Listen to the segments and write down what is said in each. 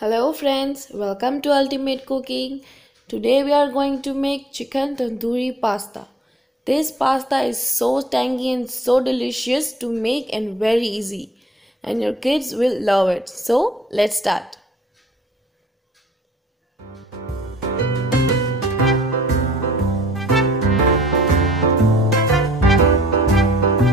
Hello friends, welcome to Ultimate Cooking. Today we are going to make chicken tandoori pasta. This pasta is so tangy and so delicious to make and very easy. And your kids will love it. So let's start.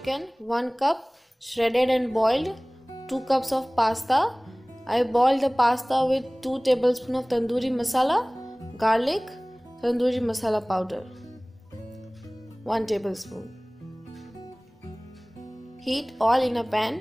Chicken 1 cup shredded and boiled 2 cups of pasta i boiled the pasta with 2 tablespoons of tandoori masala garlic tandoori masala powder 1 tablespoon heat oil in a pan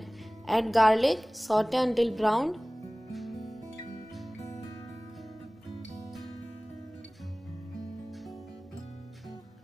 add garlic saute until brown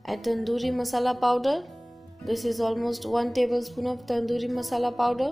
add tandoori masala powder this is almost 1 tablespoon of tandoori masala powder.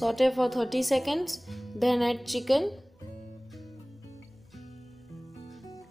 Saute for 30 seconds, then add chicken.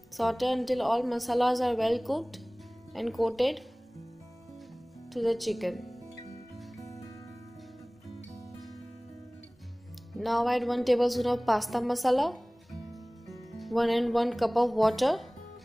Saute until all masalas are well cooked and coated to the chicken. Now add 1 tablespoon of pasta masala, 1 and 1 cup of water.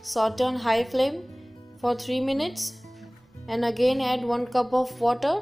Saute on high flame for 3 minutes and again add 1 cup of water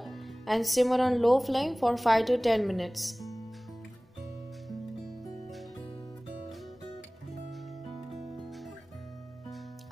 and simmer on low flame for 5 to 10 minutes.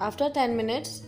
After 10 minutes,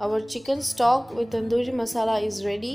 our chicken stock with tandoori masala is ready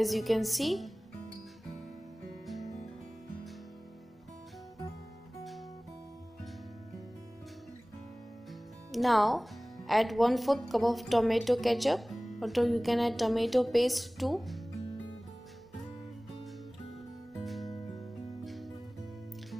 as you can see. Now add 1 4th cup of tomato ketchup or you can add? Tomato paste too?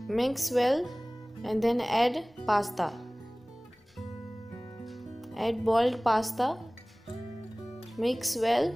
Mix well and then add pasta. Add boiled pasta. Mix well.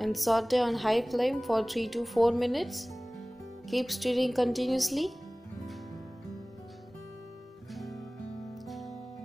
And saute on high flame for 3 to 4 minutes. Keep stirring continuously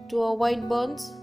to avoid burns.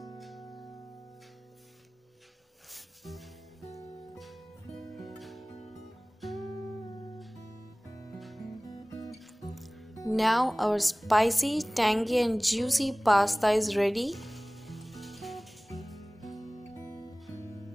Now our spicy, tangy and juicy pasta is ready.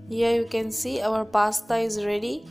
Here you can see our pasta is ready.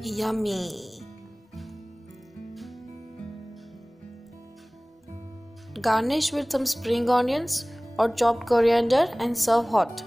Yummy! Garnish with some spring onions or chopped coriander and serve hot.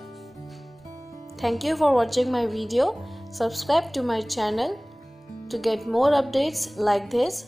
Thank you for watching my video. Subscribe to my channel to get more updates like this.